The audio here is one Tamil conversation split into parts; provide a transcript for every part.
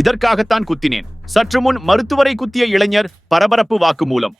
இதற்காகத்தான் குத்தினேன். சற்று முன் மருத்துவரை குத்திய இளைஞர் பரபரப்பு வாக்குமூலம்.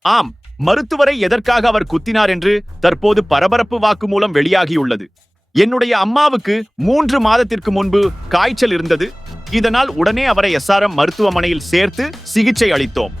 ஆம் மருத்துவரை எதற்காக அவர் குத்தினார் என்று தற்போது பரபரப்பு வாக்குமூலம் வெளியாகியுள்ளது. என்னுடைய அம்மாவுக்கு மூன்று மாதத்திற்கு முன்பு காய்ச்சல் இருந்தது. இதனால் உடனே அவரை எஸ்ஆர்எம் மருத்துவமனையில் சேர்த்து சிகிச்சை அளித்தோம்.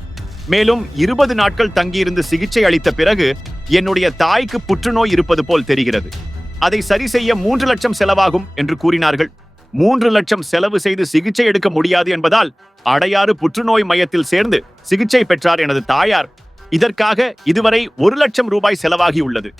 மேலும் இருபது நாட்கள் தங்கியிருந்து சிகிச்சை அளித்த பிறகு என்னுடைய தாய்க்கு புற்றுநோய் இருப்பது போல் தெரிகிறது. அதை சரி செய்ய மூன்று லட்சம் செலவாகும் என்று கூறினார்கள். மூன்று லட்சம் செலவு செய்து சிகிச்சை எடுக்க முடியாது என்பதால் அடையாறு புற்றுநோய் மையத்தில் சேர்ந்து சிகிச்சை பெற்றார் எனது தாயார். இதற்காக இதுவரை ஒரு லட்சம் ரூபாய் செலவாகியுள்ளது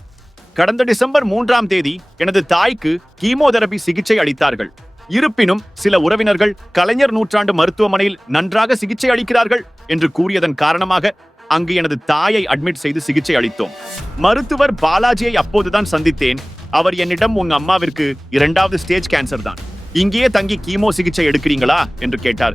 கடந்த டிசம்பர் மூன்றாம் தேதி எனது தாய்க்கு கீமோதெரபி சிகிச்சை அளித்தார்கள். இருப்பினும் சில உறவினர்கள் கலைஞர் நூற்றாண்டு மருத்துவமனையில் நன்றாக சிகிச்சை அளிக்கிறார்கள் என்று கூறியதன் காரணமாக அங்கு எனது தாயை அட்மிட் செய்து சிகிச்சை அளித்தோம். மருத்துவர் பாலாஜியை அப்போதுதான் சந்தித்தேன். அவர் என்னிடம் உங்க அம்மாவிற்கு இரண்டாவது ஸ்டேஜ் கேன்சர் தான். இங்கேயே தங்கி கீமோ சிகிச்சை எடுக்கிறீங்களா? என்று கேட்டார்.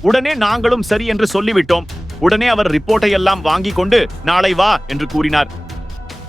உடனே நாங்களும் சரி என்று சொல்லிவிட்டோம். உடனே அவர் ரிப்போர்ட்டை எல்லாம் வாங்கி கொண்டு நாளை வா என்று கூறினார்.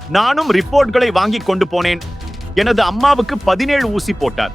நானும் ரிப்போர்ட்களை வாங்கி கொண்டு போனேன். எனது அம்மாவுக்கு பதினேழு ஊசி போட்டார்.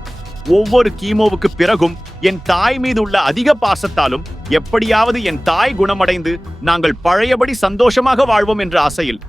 ஒவ்வொரு கீமோவுக்கு பிறகும் என் தாய் மீது உள்ள அதிக பாசத்தாலும் எப்படியாவது என் தாய் குணமடைந்து நாங்கள் பழையபடி சந்தோஷமாக வாழ்வோம் என்ற ஆசையில்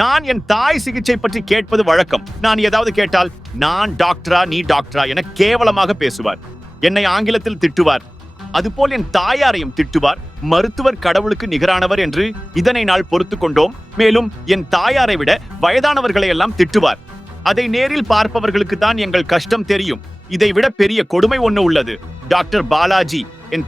நான் என் தாய் சிகிச்சை பற்றி கேட்பது வழக்கம். நான் ஏதாவது கேட்டால் நான் டாக்டரா நீ டாக்டரா என கேவலமாக பேசுவார். என்னை ஆங்கிலத்தில் திட்டுவார். அதுபோல் என் தாயாரையும் திட்டுவார். மருத்துவர் கடவுளுக்கு நிகரானவர் என்று இதனை நாள் பொறுத்து கொண்டோம். மேலும் என் தாயாரை விட வயதானவர்களை எல்லாம் திட்டுவார். அதை நேரில் பார்ப்பவர்களுக்கு தான் எங்கள் கஷ்டம் தெரியும். இதை விட பெரிய கொடுமை ஒன்று உள்ளது. டாக்டர் பாலாஜி என்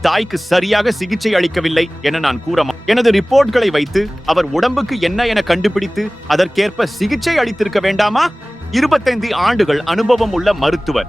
தாய்க்கு சரியாக சிகிச்சை அளிக்கவில்லை என நான் கூறமா எனது ரிப்போர்ட்களை வைத்து அவர் உடம்புக்கு என்ன என கண்டுபிடித்து அதற்கேற்ப சிகிச்சை அளித்திருக்க வேண்டாமா? இருபத்தைந்து ஆண்டுகள் அனுபவம் உள்ள மருத்துவர்.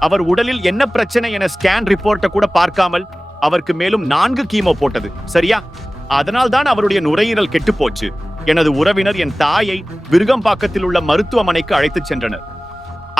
அவர் உடலில் என்ன பிரச்சனை என ஸ்கேன் ரிப்போர்ட்டை கூட பார்க்காமல் அவருக்கு மேலும் நான்கு கீமோ போட்டது. சரியா? அதனால் தான் அவருடைய நுரையீரல் கெட்டுப்போச்சு எனது உறவினர் என் தாயை விருகம்பாக்கத்தில் உள்ள மருத்துவமனைக்கு அழைத்துச் சென்றனர்.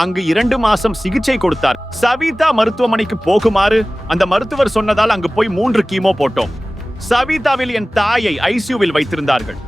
அங்கு இரண்டு மாசம் சிகிச்சை கொடுத்தார். சவிதா மருத்துவமனைக்கு போகுமாறு அந்த மருத்துவர் சொன்னதால் அங்கு போய் மூன்று கீமோ போட்டோம். சவிதாவில் என் தாயை ஐசியூவில் வைத்திருந்தார்கள்.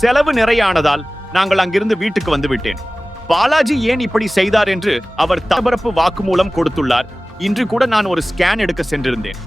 செலவு நிறையானதால் நாங்கள் அங்கிருந்து வீட்டுக்கு வந்து விட்டேன். பாலாஜி ஏன் இப்படி செய்தார் என்று அவர் தபரப்பு வாக்குமூலம் கொடுத்துள்ளார். இன்று கூட நான் ஒரு ஸ்கேன் எடுக்க சென்றிருந்தேன்.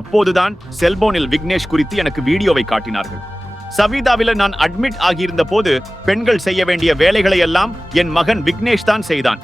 அப்போதுதான் செல்போனில் விக்னேஷ் குறித்து எனக்கு வீடியோவை காட்டினார்கள். சவிதாவில நான் அட்மிட் ஆகியிருந்த போது பெண்கள் செய்ய வேண்டிய வேலைகளை எல்லாம் என் மகன் விக்னேஷ் தான் செய்தான்.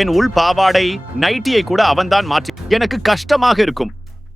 என் உள் பாவாடை நைட்டியை கூட அவன்தான் மாற்றி எனக்கு கஷ்டமாக இருக்கும்.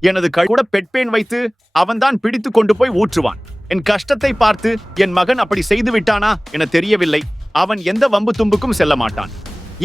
எனது கூட பெட்பேன் வைத்து அவன்தான் பிடித்து கொண்டு போய் ஊற்றுவான். என் கஷ்டத்தை பார்த்து என் மகன் அப்படி செய்து விட்டானா என தெரியவில்லை. அவன் எந்த வம்பு தும்புக்கும் செல்ல மாட்டான்.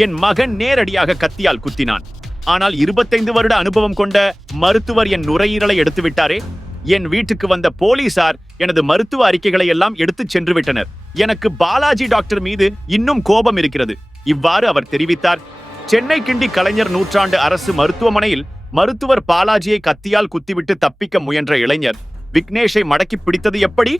என் மகன் நேரடியாக கத்தியால் குத்தினான். ஆனால் இருபத்தைந்து வருட அனுபவம் கொண்ட மருத்துவர் என் நுரையீரலை எடுத்து விட்டாரே என் வீட்டுக்கு வந்த போலீசார் எனது மருத்துவ அறிக்கைகளை எல்லாம் எடுத்துச் சென்று விட்டனர் எனக்கு பாலாஜி டாக்டர் மீது இன்னும் கோபம் இருக்கிறது. இவ்வாறு அவர் தெரிவித்தார். சென்னை கிண்டி கலைஞர் நூற்றாண்டு அரசு மருத்துவமனையில் மருத்துவர் பாலாஜியை கத்தியால் குத்திவிட்டு தப்பிக்க முயன்ற இளைஞர். விக்னேஷை மடக்கி பிடித்தது எப்படி?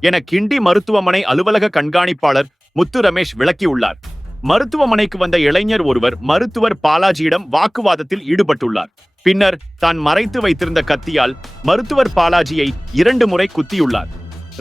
என கிண்டி மருத்துவமனை அலுவலக கண்காணிப்பாளர் முத்து ரமேஷ் விளக்கியுள்ளார். மருத்துவமனைக்கு வந்த இளைஞர் ஒருவர் மருத்துவர் பாலாஜியிடம் வாக்குவாதத்தில் ஈடுபட்டுள்ளார். பின்னர் தான் மறைத்து வைத்திருந்த கத்தியால் மருத்துவர் பாலாஜியை இரண்டு முறை குத்தியுள்ளார்.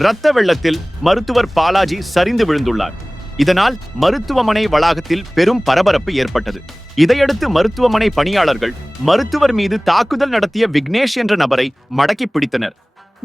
இரத்த வெள்ளத்தில் மருத்துவர் பாலாஜி சரிந்து விழுந்துள்ளார். இதனால் மருத்துவமனை வளாகத்தில் பெரும் பரபரப்பு ஏற்பட்டது. இதையடுத்து மருத்துவமனை பணியாளர்கள் மருத்துவர் மீது தாக்குதல் நடத்திய விக்னேஷ் என்ற நபரை மடக்கி பிடித்தனர்.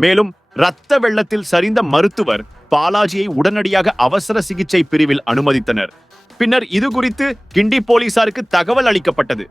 மேலும் இரத்த வெள்ளத்தில் சரிந்த மருத்துவர் பாலாஜியை உடனடியாக அவசர சிகிச்சை பிரிவில் அனுமதித்தனர். பின்னர் இது குறித்து கிண்டி போலீசாருக்கு தகவல் அளிக்கப்பட்டது.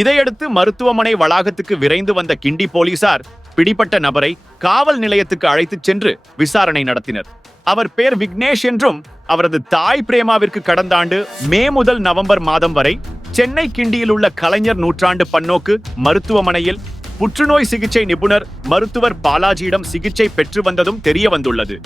இதையடுத்து மருத்துவமனை வளாகத்துக்கு விரைந்து வந்த கிண்டி போலீசார் பிடிப்பட்ட நபரை காவல் நிலையத்துக்கு அழைத்துச் சென்று விசாரணை நடத்தினர். அவர் பெயர் விக்னேஷ் என்றும் அவரது தாய் பிரேமாவிற்கு கடந்த ஆண்டு மே முதல் நவம்பர் மாதம் வரை சென்னை கிண்டியில் உள்ள கலைஞர் நூற்றாண்டு பன்னோக்கு மருத்துவமனையில் புற்றுநோய் சிகிச்சை நிபுணர் மருத்துவர் பாலாஜியிடம் சிகிச்சை பெற்று வந்ததும் தெரிய வந்துள்ளது.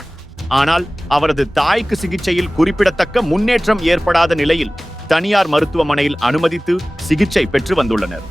ஆனால் அவரது தாய்க்கு சிகிச்சையில் குறிப்பிடத்தக்க முன்னேற்றம் ஏற்படாத நிலையில் தனியார் மருத்துவமனையில் அனுமதித்து சிகிச்சை பெற்று வந்துள்ளனர்.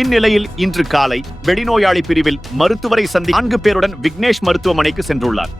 இந்நிலையில் இன்று காலை வெடிநோயாளி பிரிவில் மருத்துவரை சந்தி நான்கு பேருடன் விக்னேஷ் மருத்துவமனைக்கு சென்றுள்ளார்.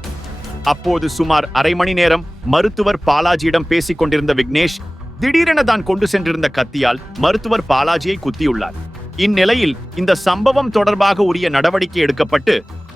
அப்போது சுமார் அரை மணி நேரம் மருத்துவர் பாலாஜியிடம் பேசிக் கொண்டிருந்த விக்னேஷ் திடீரென தான் கொண்டு சென்றிருந்த கத்தியால் மருத்துவர் பாலாஜியை குத்தியுள்ளார். இந்நிலையில் இந்த சம்பவம் தொடர்பாக உரிய நடவடிக்கை எடுக்கப்பட்டு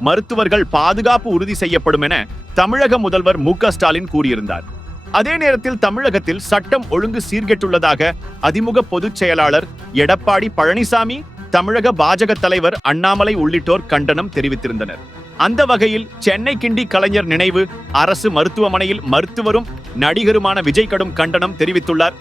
மருத்துவர்கள் பாதுகாப்பு உறுதி செய்யப்படும் என தமிழக முதல்வர் மு க ஸ்டாலின் கூறியிருந்தார். அதே நேரத்தில் தமிழகத்தில் சட்டம் ஒழுங்கு சீர்கெட்டுள்ளதாக அதிமுக பொதுச் செயலாளர் எடப்பாடி பழனிசாமி தமிழக பாஜக தலைவர் அண்ணாமலை உள்ளிட்டோர் கண்டனம் தெரிவித்திருந்தனர். அந்த வகையில் சென்னை கிண்டி கலைஞர் நினைவு அரசு மருத்துவமனையில் மருத்துவரும் நடிகருமான விஜய் கடும் கண்டனம் தெரிவித்துள்ளார்.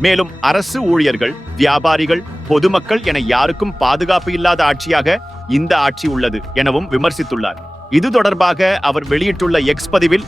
மேலும் அரசு ஊழியர்கள் வியாபாரிகள் பொதுமக்கள் என யாருக்கும் பாதுகாப்பு இல்லாத ஆட்சியாக இந்த ஆட்சி உள்ளது எனவும் விமர்சித்துள்ளார். இது தொடர்பாக அவர் வெளியிட்டுள்ள எக்ஸ் பதிவில்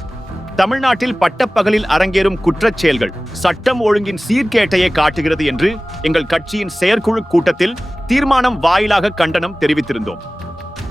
தமிழ்நாட்டில் பட்டப்பகலில் அரங்கேறும் குற்றச் செயல்கள் சட்டம் ஒழுங்கின் சீர்கேட்டையை காட்டுகிறது என்று எங்கள் கட்சியின் செயற்குழு கூட்டத்தில் தீர்மானம் வாயிலாக கண்டனம் தெரிவித்திருந்தோம்.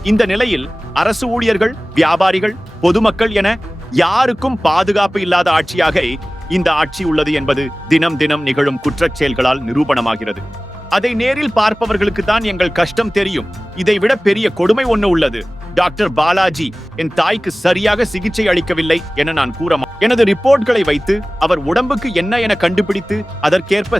இந்த நிலையில் அரசு ஊழியர்கள் வியாபாரிகள் பொதுமக்கள் என யாருக்கும் பாதுகாப்பு இல்லாத ஆட்சியாக இந்த ஆட்சி உள்ளது என்பது தினம் தினம் நிகழும் குற்றச் செயல்களால் நிரூபணமாகிறது. அதை நேரில் பார்ப்பவர்களுக்கு தான் எங்கள் கஷ்டம் தெரியும். இதை விட பெரிய கொடுமை ஒண்ணு உள்ளது. டாக்டர் பாலாஜி என் தாய்க்கு சரியாக சிகிச்சை அளிக்கவில்லை என நான் கூற எனது ரிப்போர்ட்களை வைத்து அவர் உடம்புக்கு என்ன என கண்டுபிடித்து அதற்கேற்ப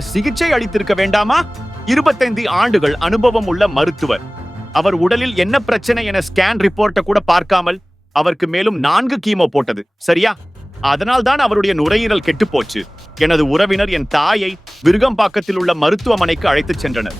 சிகிச்சை அளித்திருக்க வேண்டாமா? இருபத்தைந்து ஆண்டுகள் அனுபவம் உள்ள மருத்துவர். அவர் உடலில் என்ன பிரச்சனை என ஸ்கேன் ரிப்போர்ட்டை கூட பார்க்காமல் அவருக்கு மேலும் நான்கு கீமோ போட்டது. சரியா? அதனால் தான் அவருடைய நுரையீரல் கெட்டுப்போச்சு. எனது உறவினர் என் தாயை விருகம்பாக்கத்தில் உள்ள மருத்துவமனைக்கு அழைத்துச் சென்றனர்.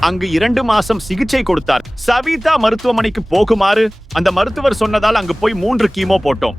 அங்கு இரண்டு மாசம் சிகிச்சை கொடுத்தார். சவிதா மருத்துவமனைக்கு போகுமாறு அந்த மருத்துவர் சொன்னதால் அங்கு போய் மூன்று கீமோ போட்டோம்.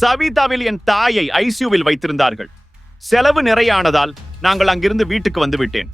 சவிதாவில் என் தாயை ஐசியூவில் வைத்திருந்தார்கள். செலவு நிறையானதால் நாங்கள் அங்கிருந்து வீட்டுக்கு வந்துவிட்டேன்.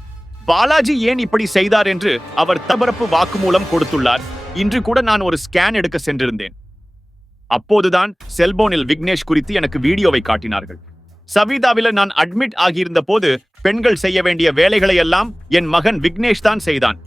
பாலாஜி ஏன் இப்படி செய்தார் என்று அவர் தபரப்பு வாக்குமூலம் கொடுத்துள்ளார். இன்று கூட நான் ஒரு ஸ்கேன் எடுக்க சென்றிருந்தேன். அப்போதுதான் செல்போனில் விக்னேஷ் குறித்து எனக்கு வீடியோவை காட்டினார்கள். சவிதாவில நான் அட்மிட் ஆகியிருந்த போது பெண்கள் செய்ய வேண்டிய வேலைகளை எல்லாம் என் மகன் விக்னேஷ் தான் செய்தான்.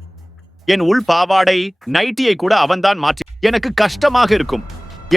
என் உள் பாவாடை நைட்டியை கூட அவன்தான் மாற்றி எனக்கு கஷ்டமாக இருக்கும்.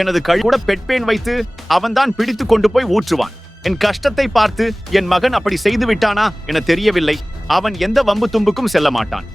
எனது கழி கூட பெட்பேன் வைத்து அவன்தான் பிடித்து கொண்டு போய் ஊற்றுவான். என் கஷ்டத்தை பார்த்து என் மகன் அப்படி செய்து விட்டானா என தெரியவில்லை. அவன் எந்த வம்பு தும்புக்கும் செல்ல மாட்டான்.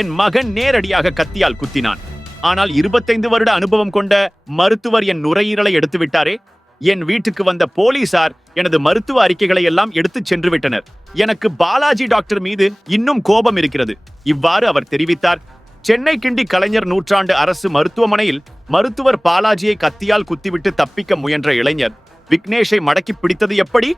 என் மகன் நேரடியாக கத்தியால் குத்தினான். ஆனால் இருபத்தைந்து வருட அனுபவம் கொண்ட மருத்துவர் என் நுரையீரலை எடுத்து விட்டாரே என் வீட்டுக்கு வந்த போலீசார் எனது மருத்துவ அறிக்கைகளை எல்லாம் எடுத்துச் சென்று விட்டனர் எனக்கு பாலாஜி டாக்டர் மீது இன்னும் கோபம் இருக்கிறது. இவ்வாறு அவர் தெரிவித்தார். சென்னை கிண்டி கலைஞர் நூற்றாண்டு அரசு மருத்துவமனையில் மருத்துவர் பாலாஜியை கத்தியால் குத்திவிட்டு தப்பிக்க முயன்ற இளைஞர் விக்னேஷை மடக்கி பிடித்தது எப்படி?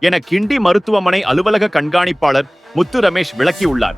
என கிண்டி மருத்துவமனை அலுவலக கண்காணிப்பாளர் முத்து ரமேஷ் விளக்கியுள்ளார்.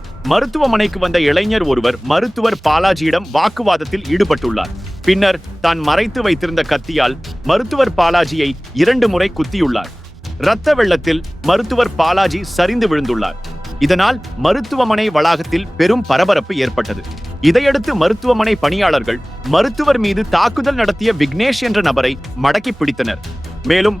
மருத்துவமனைக்கு வந்த இளைஞர் ஒருவர் மருத்துவர் பாலாஜியிடம் வாக்குவாதத்தில் ஈடுபட்டுள்ளார். பின்னர் தான் மறைத்து வைத்திருந்த கத்தியால் மருத்துவர் பாலாஜியை இரண்டு முறை குத்தியுள்ளார். இரத்த வெள்ளத்தில் மருத்துவர் பாலாஜி சரிந்து விழுந்துள்ளார். இதனால் மருத்துவமனை வளாகத்தில் பெரும் பரபரப்பு ஏற்பட்டது. இதையடுத்து மருத்துவமனை பணியாளர்கள் மருத்துவர் மீது தாக்குதல் நடத்திய விக்னேஷ் என்ற நபரை மடக்கி பிடித்தனர். மேலும்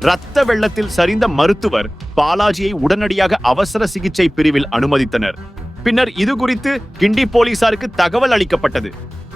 இரத்த வெள்ளத்தில் சரிந்த மருத்துவர் பாலாஜியை உடனடியாக அவசர சிகிச்சை பிரிவில் அனுமதித்தனர். பின்னர் இது குறித்து கிண்டி போலீசாருக்கு தகவல் அளிக்கப்பட்டது.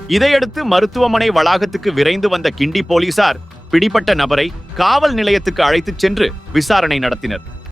இதையடுத்து மருத்துவமனை வளாகத்துக்கு விரைந்து வந்த கிண்டி போலீசார் பிடிபட்ட நபரை காவல் நிலையத்துக்கு அழைத்துச் சென்று விசாரணை நடத்தினர்.